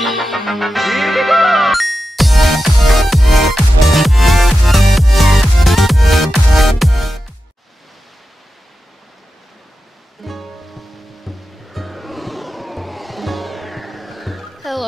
Hello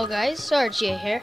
guys, Sarge here,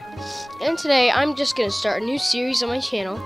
and today I'm just gonna start a new series on my channel.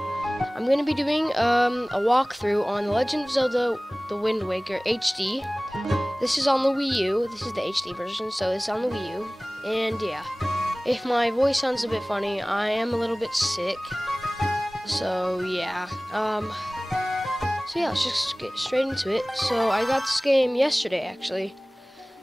I'm gonna be doing um, a walkthrough on The Legend of Zelda: The Wind Waker HD. This is on the Wii U. This is the HD version, so it's on the Wii U. And yeah, if my voice sounds a bit funny, I am a little bit sick. So yeah, um, so yeah, let's just get straight into it. So I got this game yesterday actually,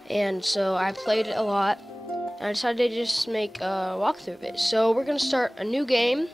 and so I played it a lot. And I decided to just make a walkthrough of it. So we're gonna start a new game,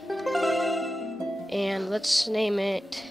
and let's name it.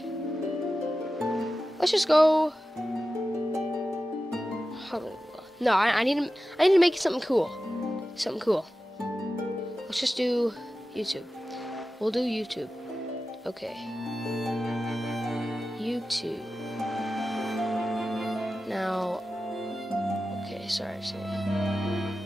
Let's just go. No, I, I need to. I need to make it something cool. Something cool. Let's just do YouTube. We'll do YouTube. Okay. YouTube. Now. Okay, sorry.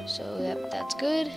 So that that's good.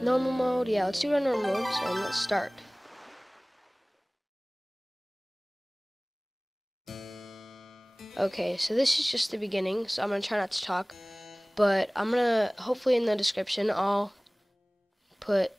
Normal mode. Yeah, let's do our normal mode. So let's start. Okay, so this is just the beginning, so I'm going to try not to talk. But I'm going to, hopefully in the description, I'll put,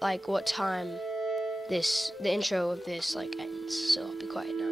like, what time this, the intro of this, like, ends. So I'll be quiet now.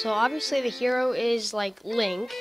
So obviously the hero is like Link.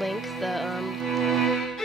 Link, the um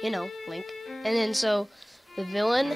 you know, Link. And then so the villain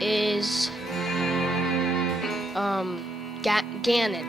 is um Ga Ganon.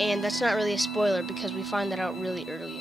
And that's not really a spoiler because we find that out really early.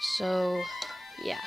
So, yeah.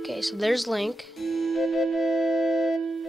Okay, so there's Link.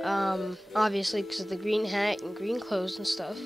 Um, obviously, because of the green hat and green clothes and stuff.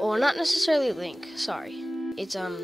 Or not necessarily Link, sorry. It's, um,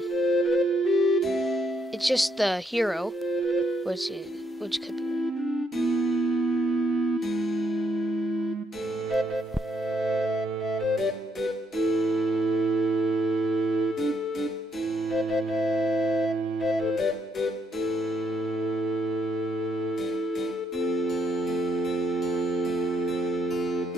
it's just the hero, which is, which could be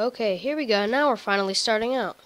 Okay, here we go. Now we're finally starting out.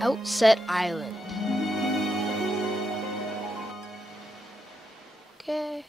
Outset Island. Okay.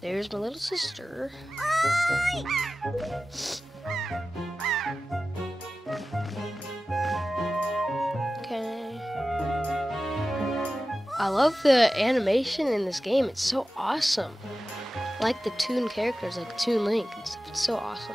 There's my little sister. Okay. I love the animation in this game. It's so awesome. I like the Toon characters, like Toon Link. It's so awesome.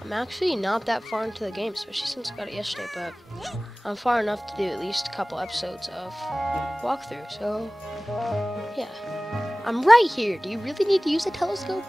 I'm actually not that far into the game, especially since I got it yesterday, but I'm far enough to do at least a couple episodes of walkthrough, so yeah. I'm right here. Do you really need to use a telescope?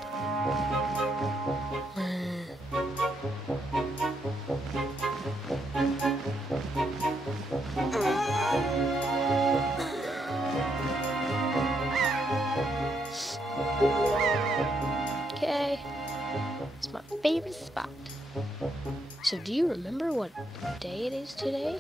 So do you remember what day it is today?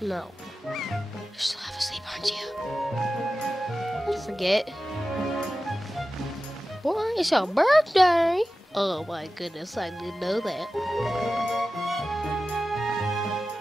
No. You're still half asleep, aren't you? You forget. Boy, it's your birthday. Oh my goodness, I didn't know that.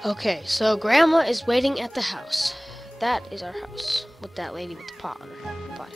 Okay, so Grandma is waiting at the house. That is our house, with that lady with the pot on her pot.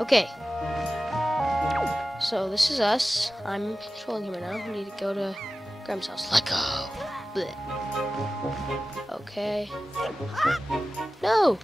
Okay. So this is us. I'm controlling him right now. We need to go to Grandma's house. Let go. Blech. Okay. No.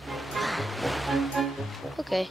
Okay.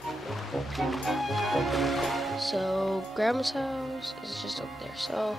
So Grandma's house is just up there. So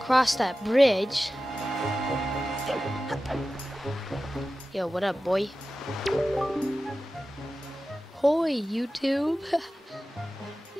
cross that bridge. Yo, what up, boy? Hoi, YouTube.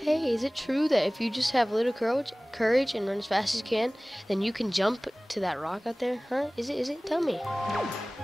hey, is it true that if you just have a little courage, courage and run as fast as you can, then you can jump to that rock out there? Huh? Is it? Is it? Tell me.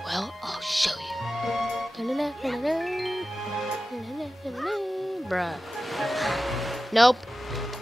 Well, I'll show you. Bruh. Nope.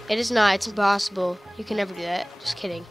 It is not. It's impossible. You can never do that. Just kidding.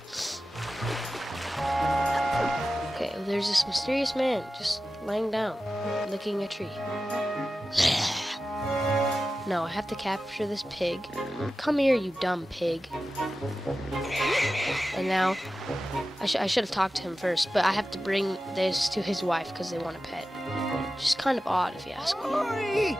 Okay, well, there's this mysterious man just lying down, licking a tree. No, I have to capture this pig. Come here, you dumb pig. And now, I, sh I should have talked to him first, but I have to bring this to his wife because they want a pet. Just kind of odd, if you ask me.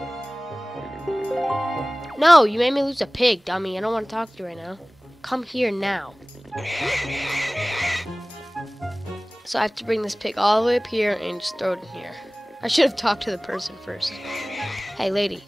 No, you made me lose a pig, dummy. I don't want to talk to you right now. Come here now. So I have to bring this pig all the way up here and just throw it in here. I should have talked to the person first. Hey, lady.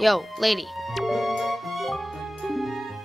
Yo, lady.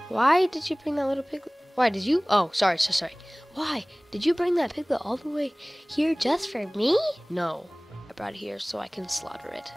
Why did you bring that little piglet? Why did you? Oh, sorry, so sorry. Why did you bring that piglet all the way here just for me? No, I brought it here so I can slaughter it.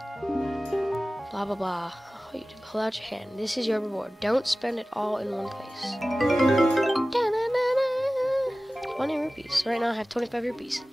Blah blah blah. Oh, you pull out your hand. This is your reward. Don't spend it all in one place. Da-na-na-na. 20 rupees. Right now I have 25 rupees.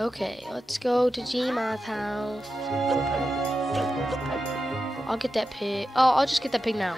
Okay, let's go to Jima's house. I'll get that pig. Oh, I'll just get that pig now.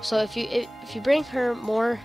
So if you if, if you bring her more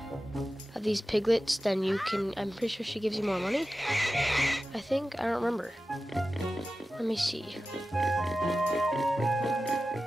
of these piglets, then you can. I'm pretty sure she gives you more money. I think I don't remember. Let me see.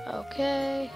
Okay.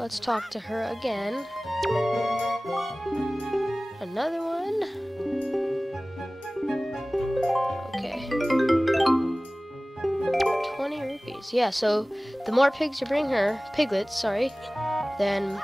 Let's talk to her again. Another one. 20 rupees. Yeah, so the more pigs you bring her, piglets, sorry, then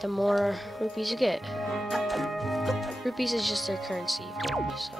the more rupees you get. Rupees is just their currency. So.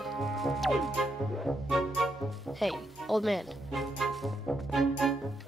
Hey, old man.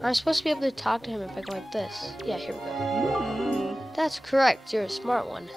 I'm supposed to be able to talk to him if I go like this. Yeah, here we go. That's correct. You're a smart one.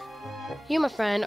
You, my friend,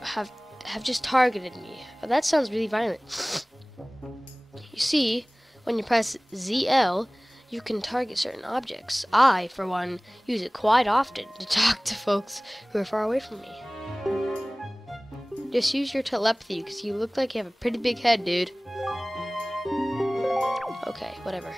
have have just targeted me. That sounds really violent. You see, when you press ZL, you can target certain objects. I, for one, use it quite often to talk to folks who are far away from me. Just use your telepathy, because you look like you have a pretty big head, dude. Okay, whatever.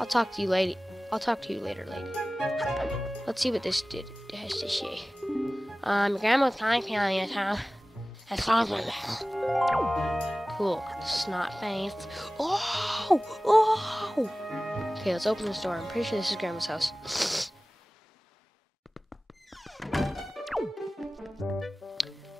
I'll talk to you lady I'll talk to you later, lady. Let's see what this did has to say. Um, grandma's of feeling it, huh? That's probably Cool. Snot face. Oh! Oh! Okay, let's open this door. I'm pretty sure this is Grandma's house.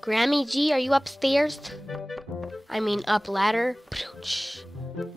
Grammy G, are you upstairs? I mean up ladder.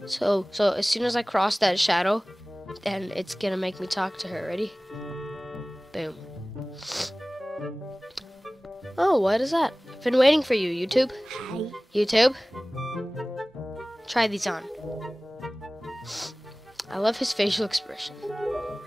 So so as soon as I cross that shadow, then it's gonna make me talk to her. Ready? Boom. Oh, what is that? I've been waiting for you, YouTube. Hi. YouTube. Try these on. I love his facial expression.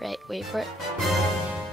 Right, wait for it.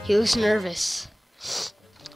He looks nervous.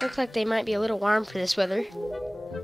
Looks like they might be a little warm for this weather.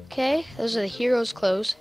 Okay, those are the hero's clothes.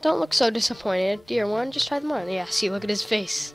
Don't look so disappointed, dear one. Just try them on. Yeah, see, look at his face.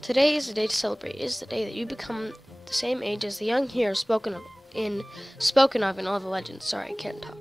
Today is the day to celebrate. It is the day that you become the same age as the young hero spoken of in spoken of in all the legends. Sorry, I can't talk.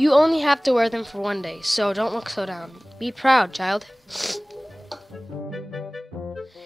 You only have to wear them for one day, so don't look so down. Be proud, child.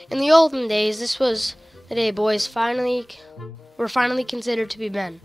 In the olden days, this was the day boys finally were finally considered to be men.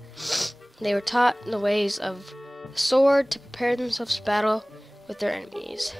They were taught the ways of the sword to prepare themselves to battle with their enemies.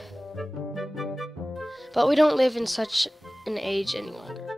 But we don't live in such an age any longer.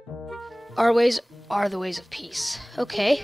Our ways are the ways of peace. Okay.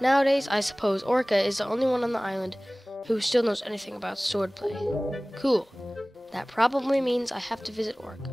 Nowadays, I suppose Orca is the only one on the island who still knows anything about swordplay. Cool. That probably means I have to visit Orca.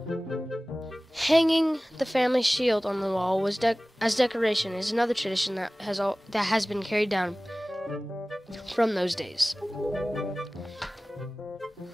Hanging the family shield on the wall was de as decoration is another tradition that has all that has been carried down from those days.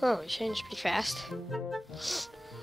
Oh, it changed pretty fast.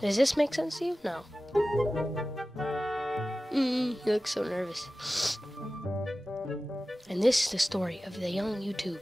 Does this make sense to you? No. Mm, you look so nervous. And this is the story of the young YouTube.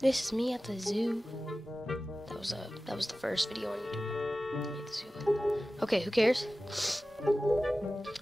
This is me at the zoo. That was a that was the first video on YouTube. Okay, who cares?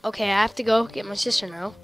Okay, I have to go get my sister now.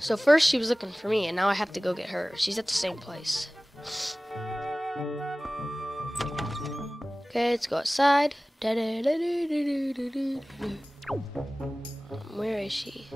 So first she was looking for me, and now I have to go get her. She's at the same place. Okay, let's go outside. Where is she?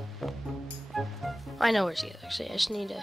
I know where she is, actually. I just need to...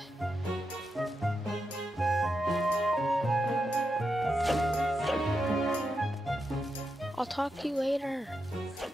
I'll talk to you later.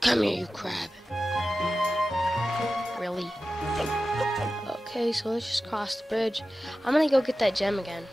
Come here, you crab. Really? Okay, so let's just cross the bridge. I'm gonna go get that gem again.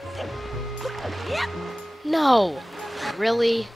No! Really?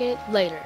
Get it later.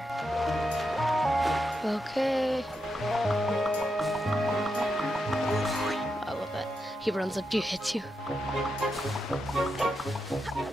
He runs up to you, hits you.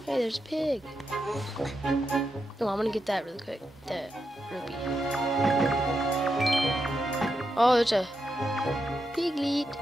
Hey, there's a pig. No, I'm gonna get that really quick. That ruby. Oh, there's a piglet.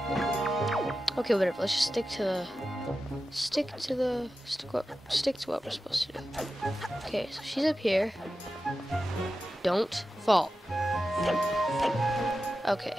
Okay, whatever. Let's just stick to the stick to the stick, what, stick to what we're supposed to do. Okay, so she's up here. Don't fall. Okay.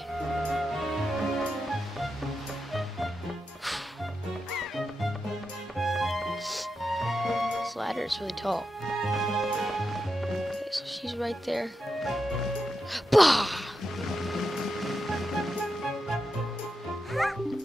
Ladder is really tall. Okay, so she's right there. Bah!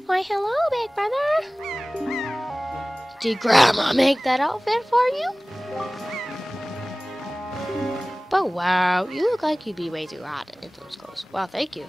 Why, hello, big brother. Did Grandma make that outfit for you? But wow, you look like you'd be way too hot in those clothes. Wow, thank you.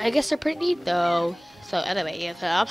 I guess they're pretty neat though. So anyway, up.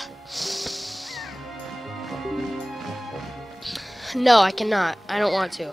No, I cannot. I don't want to.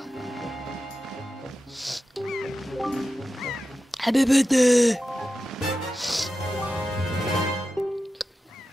Happy birthday!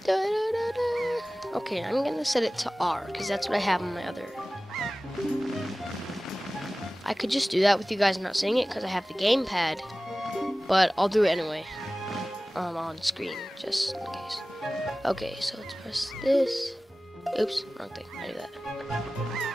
Da, da, da, da. Okay, I'm gonna set it to R because that's what I have on my other. I could just do that with you guys not seeing it because I have the gamepad, but I'll do it anyway. Um, on screen, just in case. Okay, so let's press this. Oops, wrong thing. I do that.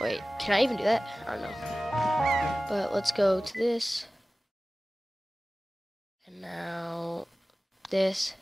Wait, can I even do that? I don't know. But let's go to this. And now this.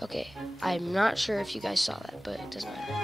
Okay, I'm not sure if you guys saw that, but it doesn't matter.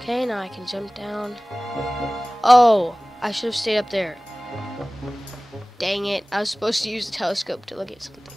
Okay, now I can jump down. Oh, I should have stayed up there. Dang it, I was supposed to use the telescope to look at something.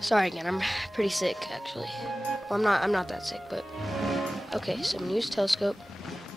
Sorry again, I'm pretty sick actually. Well, I'm not, I'm not that sick, but... Okay, so I'm gonna use telescope.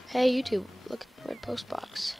Hey, YouTube, look at the red post box.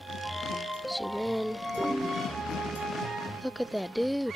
Zoom in. Look at that dude.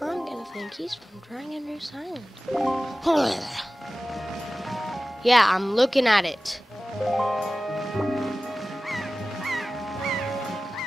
I'm gonna think he's from Dragon Roost Island. yeah, I'm looking at it.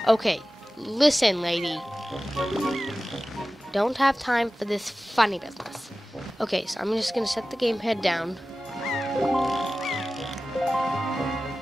Okay, listen, lady. Don't have time for this funny business. Okay, so I'm just gonna set the gamepad down.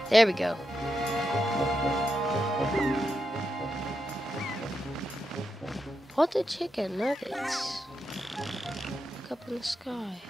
There we go. What the chicken nuggets? Look up in the sky.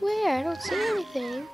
Where? I don't see anything.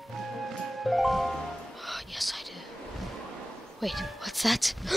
Wait, what's that?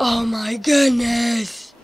oh my goodness!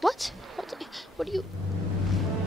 What? What? What are you?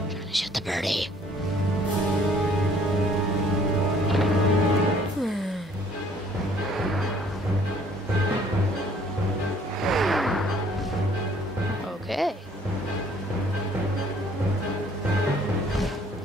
I'm trying to shoot the birdie. Hmm. Okay.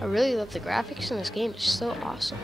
I really love the graphics in this game. It's so awesome.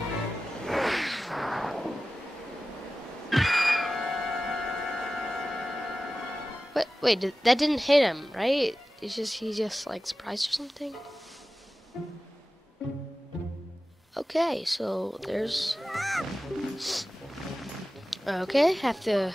Wait, that didn't hit him, right? It's just he just like surprised or something. Okay, so there's. Okay, have to.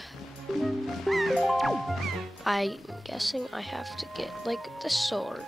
I'm guessing I have to get like the sword.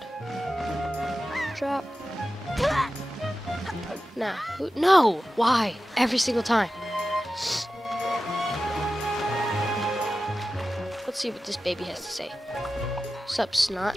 Drop. Nah, no! Why? Every single time. Let's see what this baby has to say. Sup, snot?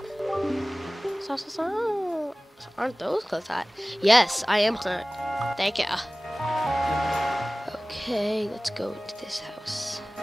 Snot, snot, snot. Aren't those clothes hot? Yes, I am hot. Thank you. Okay, let's go into this house.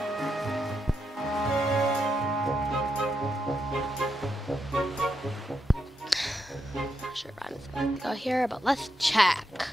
Not sure I'm going to go here, but let's check.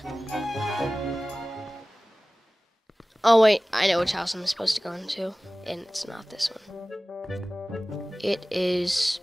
Oh wait, I know which house I'm supposed to go into, and it's not this one. It is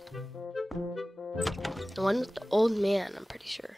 the one with the old man, I'm pretty sure.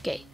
Okay.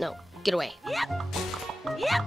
No, get away. Yep.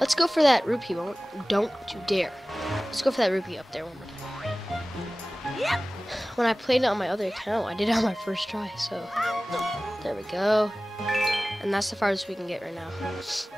Let's go for that rupee. Won't, don't you dare. Let's go for that rupee up there one more time. When I played it on my other account, I did it on my first try, so there we go. And that's the farthest we can get right now. So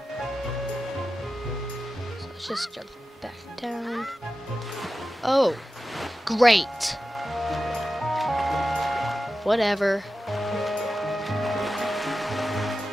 let's just jump back down. Oh, great. Whatever.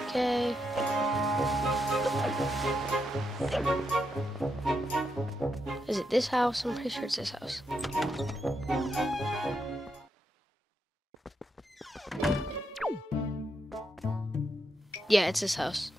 Okay. Is it this house? I'm pretty sure it's this house. Yeah, it's this house.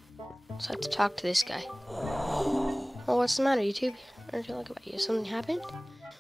So I have to talk to this guy. Well, what's the matter, YouTube? Aren't you like about you? Something happened?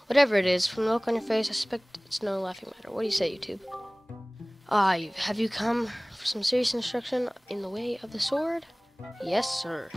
Whatever it is, from the look on your face, I suspect it's no laughing matter. What do you say, YouTube? Ah, you have you come for some serious instruction in the way of the sword? Yes, sir.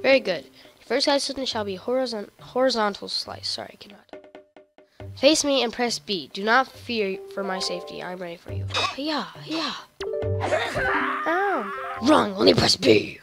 Very good. First action shall be horizon- horizontal slice. Sorry, I cannot. Face me and press B. Do not fear for my safety. I'm ready for you. Yeah, yeah. Ow. Wrong. Only press B.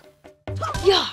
Yeah.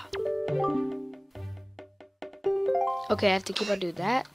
Okay, I have to keep on doing that.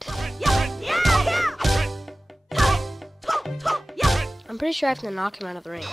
I'm pretty sure I have to knock him out of the ring.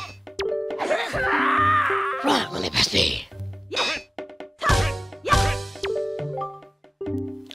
Wrong. Only press B.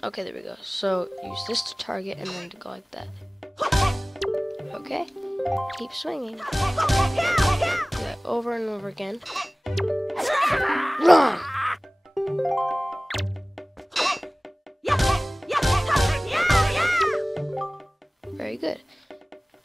Okay, there we go. So use this to target and then to go like that. Okay. Keep swinging. Over and over again. Wrong! Very good.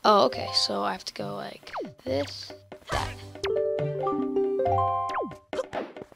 Oh, okay, so I have to go like this, that.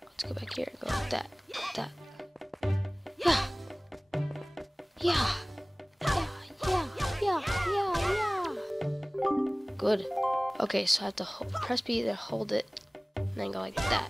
Let's go back here and go like that, that. Yeah. Yeah, yeah, yeah, yeah. Good. Okay, so I have to press B to hold it, and then go like that.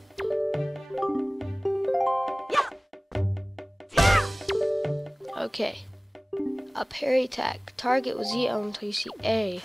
Okay. A parry attack. Target with ZL until you see A.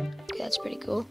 Okay, that's pretty cool.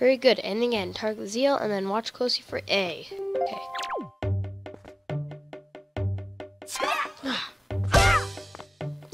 Very good. And again, target ZL and then watch closely for A. Okay.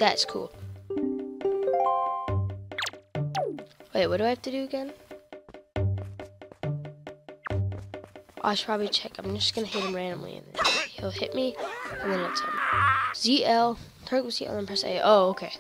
That's cool. Wait, what do I have to do again? Oh, I should probably check. I'm just gonna hit him randomly and he'll hit me and then it's him. ZL, target with ZL and press A. Oh, okay.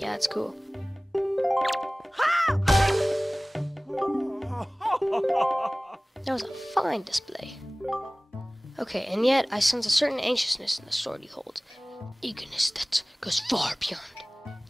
Yeah, that's cool. That was a fine display. Okay, and yet I sense a certain anxiousness in the sword he holds. Eagerness that goes far beyond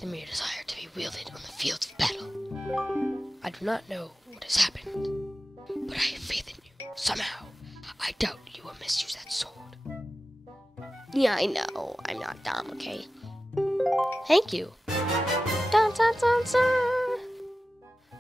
the mere desire to be wielded on the field of battle. I do not know what has happened, but I have faith in you. Somehow, I doubt you will misuse that sword. Yeah, I know. I'm not dumb, okay? Thank you. Dun, dun, dun, dun.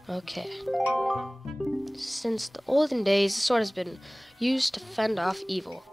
Okay. Since the olden days, the sword has been used to fend off evil.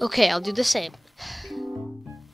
Okay, I'll do the same.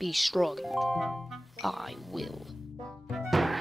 Be strong. I will.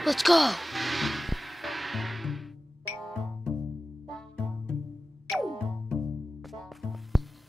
Let's go!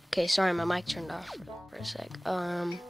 Okay, sorry, my mic turned off for a sec. Um.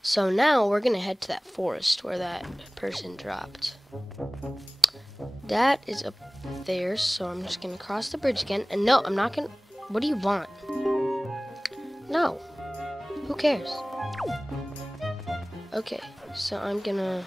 So now we're gonna head to that forest where that person dropped. That is up there, so I'm just gonna cross the bridge again. And no, I'm not gonna. What do you want? Cares? Okay, so I'm gonna.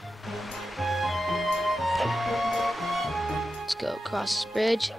Let's go across this bridge.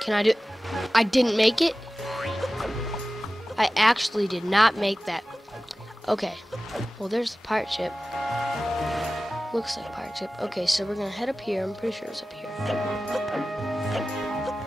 Can I do? I didn't make it. I actually did not make that. Okay. Well, there's the pirate ship. Looks like pirate ship. Okay, so we're gonna head up here. I'm pretty sure it's up here.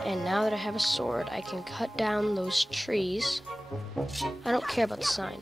And now that I have a sword, I can cut down those trees. I don't care about the sign.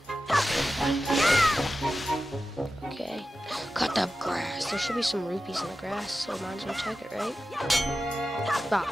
Okay. Cut the grass. There should be some rupees in the grass, so might as well check it, right? Bah.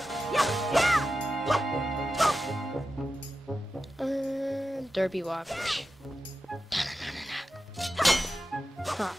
Uh, derby walk. Huh.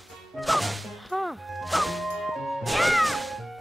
Huh.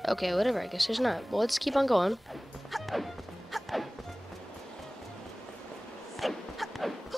Okay, whatever. I guess there's not. Well, let's keep on going.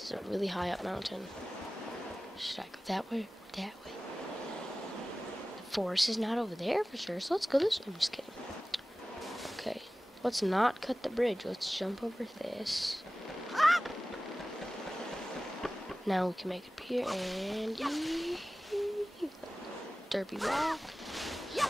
Is a really high up mountain. Should I go that way that way? The forest is not over there for sure, so let's go this way. I'm just kidding. Okay. Let's not cut the bridge. Let's jump over this. Now we can make it appear and derby walk.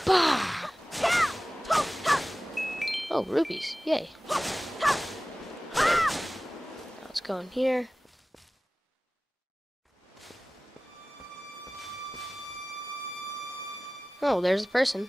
Bah! Oh, rupees. Yay. Now let's go in here. Oh, there's a person.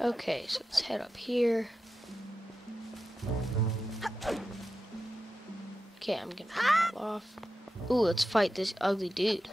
Okay, so let's head up here. Okay, I'm gonna fall off. Ooh, let's fight this ugly dude.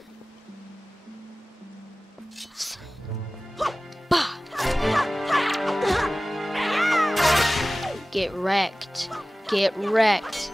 Get wrecked. Get wrecked.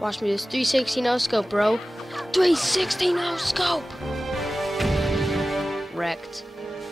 Watch me this 360 no scope, bro. 360 no scope! Wrecked.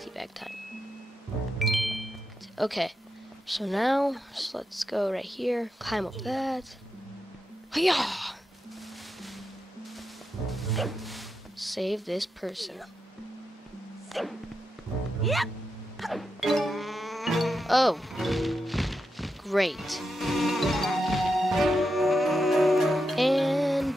Teabag time. Okay. So now, so let's go right here, climb up that. Hiya! Save this person. Yep. Oh. Great.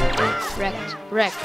Wrecked. Wrecked.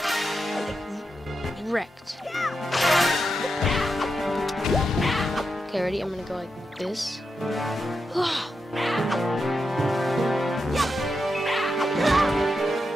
Wrecked. Okay, ready? I'm gonna go like this. I'm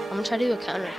gonna try to do a counter.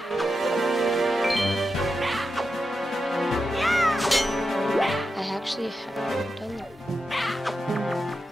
I actually haven't done that.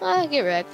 I get wrecked.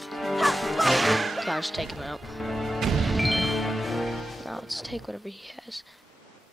I'll just take him out. Let's take whatever he has.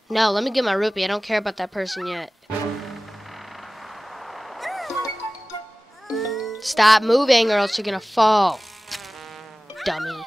No, let me get my rupee. I don't care about that person yet. Stop moving or else you're gonna fall. Dummy.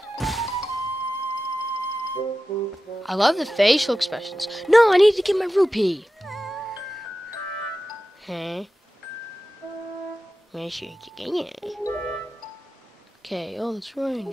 I love the facial expressions. No, I need to get my rupee. Huh? Okay, oh, that's right.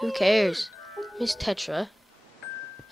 Who cares? Miss Tetra.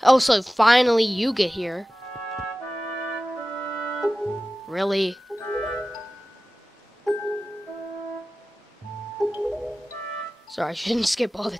Oh, so finally you get here. Really? Sorry, I shouldn't skip all the.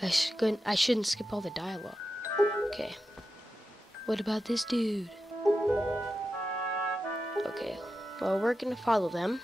I shouldn't. I shouldn't skip all the dialogue. Okay. What about this dude? Okay. Well, we're gonna follow them.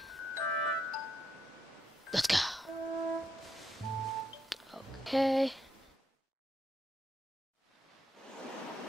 Let's go. Okay.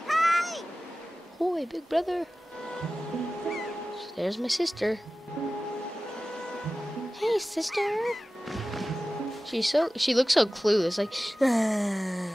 Hi. Hoy, big brother. So there's my sister. Hey, sister. She's so she looks so clueless, like yeah,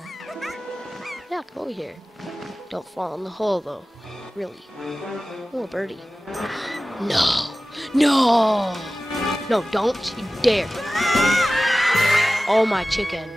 come over here. Don't fall in the hole though. Really. Little birdie. No! No! No, don't you dare! Oh my chicken.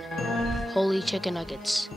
Holy chicken nuggets.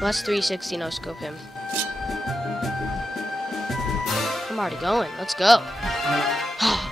Let's 360 no scope him. I'm already going. Let's go.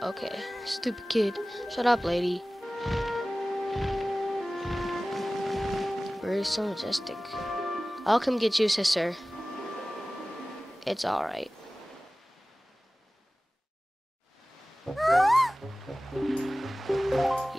Okay, stupid kid. Shut up, lady. Is so majestic. I'll come get you, sister. It's alright.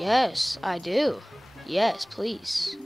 Yes, I do. Yes, please.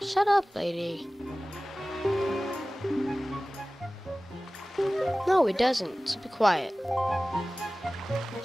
Shut up, lady. No, it doesn't. So be quiet.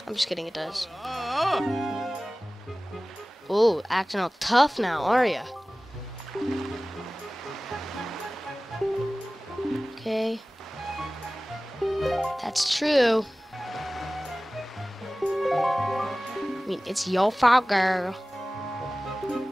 I'm just kidding, it does. Oh, acting all tough now, are ya? Okay. That's true. Mean, it's your fault, girl.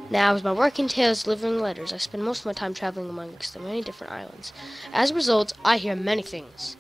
Now, as my work entails delivering letters, I spend most of my time traveling amongst the many different islands. As a result, I hear many things.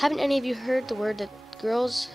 Haven't any of you heard the word that girls,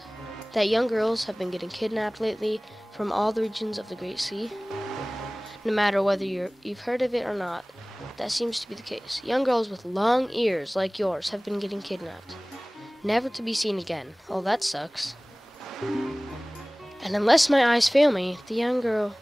that young girls have been getting kidnapped lately from all the regions of the Great Sea? No matter whether you're, you've heard of it or not, that seems to be the case. Young girls with long ears like yours have been getting kidnapped. Never to be seen again. Oh, that sucks. And unless my eyes fail me, the young girl,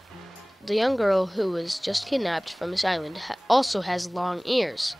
the young girl who was just kidnapped from this island ha also has long ears.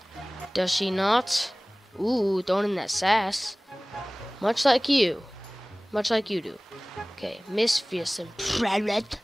Does she not? Ooh, throwing in that sass. Much like you. Much like you do. Okay, Miss Fearsome Parrot.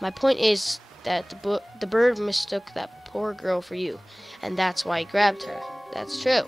My point is that the, the bird mistook that poor girl for you, and that's why he grabbed her. That's true.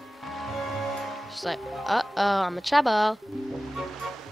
She's like, uh-oh, I'm a trouble.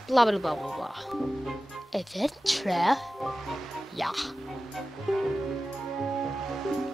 Blah, blah, blah, blah, blah. Is? Yeah.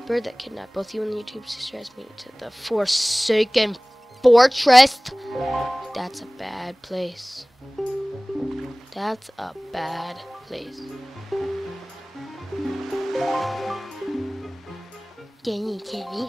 Bird that kidnapped both you and the YouTube sister has me to the Forsaken Fortress. That's a bad place. That's a bad place. Can you get me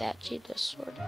That she sword.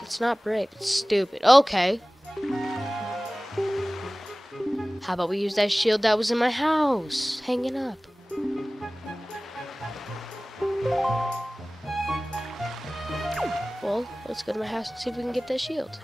It's not brave, it's stupid. Okay. How about we use that shield that was in my house? Hanging up. Well, let's go to my house and see if we can get that shield.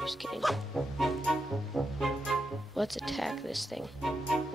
Just kidding. let's attack this thing. Oh,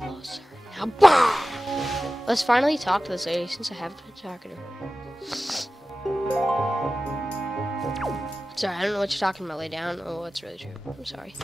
Closer. Now, bah! Let's finally talk to this lady since I haven't been talking to her. Sorry, I don't know what you're talking about, lay down. Oh, that's really true. I'm sorry.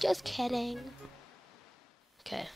Just kidding. Okay.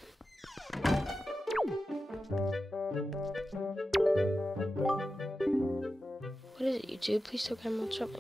What is it, YouTube? Please tell me what's wrong.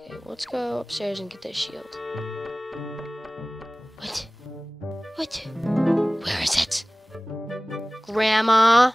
Okay, let's go upstairs and get that shield. What? What? Where is it? Grandma?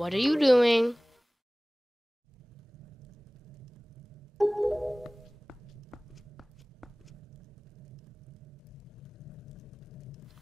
What are you doing?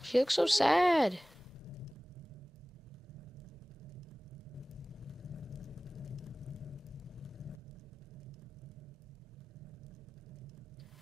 She looks so sad.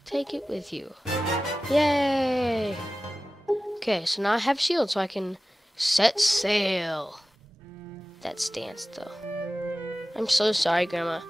Take it with you. Yay! Okay, so now I have shield so I can set sail. That stance though. I'm so sorry, Grandma.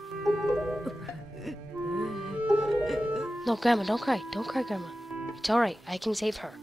No, Grandma, don't cry. Don't cry, Grandma. It's alright. I can save her.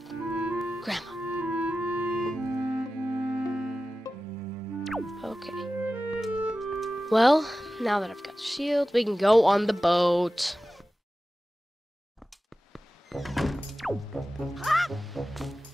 Grandma. Okay. Well, now that I've got the shield, we can go on the boat.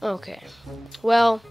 Okay. Well,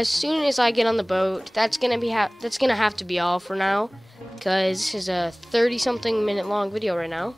as soon as I get on the boat, that's gonna be ha that's gonna have to be all for now, because this is a 30-something minute long video right now.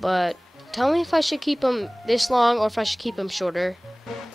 But tell me if I should keep them this long or if I should keep them shorter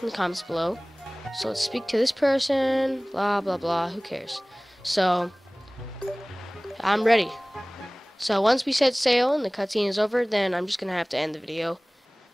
in the comments below. So let's speak to this person. Blah blah blah. Who cares? So I'm ready. So once we set sail and the cutscene is over, then I'm just gonna have to end the video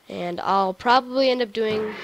and I'll probably end up doing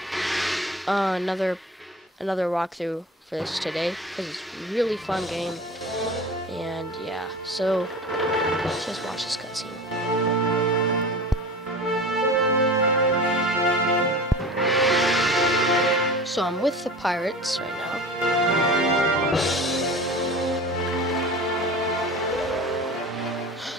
uh, another another walkthrough for this today because it's a really fun game. And yeah so let's just watch this cutscene. So I'm with the pirates right now.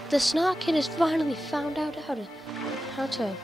The Snot Kid has finally found out how to how to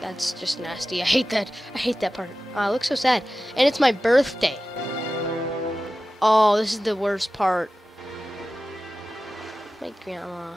that's just nasty. I hate that. I hate that part. Oh, it looks so sad. And it's my birthday. Oh, this is the worst part. My grandma.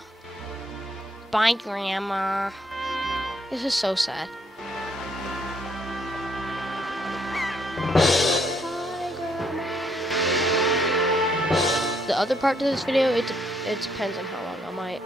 Bye, grandma. This is so sad. The other part to this video, it, de it depends on how long I might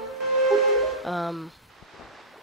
um,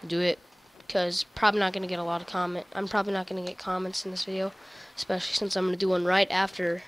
do it because probably not going to get a lot of comment. I'm probably not going to get comments in this video, especially since I'm going to do one right after.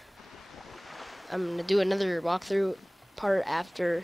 I'm going to do another walkthrough part after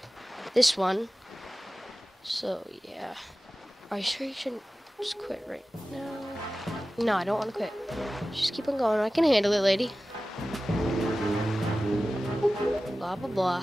this one. So, yeah. Are you sure you shouldn't just quit right now? No, I don't want to quit. Just keep on going. I can handle it, lady. Blah, blah, blah.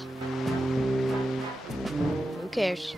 Who cares?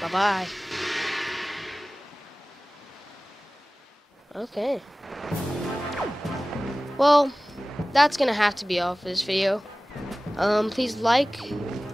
Bye-bye. Okay. Well, that's gonna have to be all for this video. Um, please like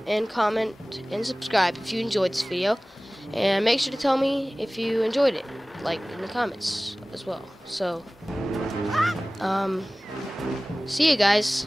and comment and subscribe if you enjoyed this video. And make sure to tell me if you enjoyed it, like in the comments as well. So, um, see you guys.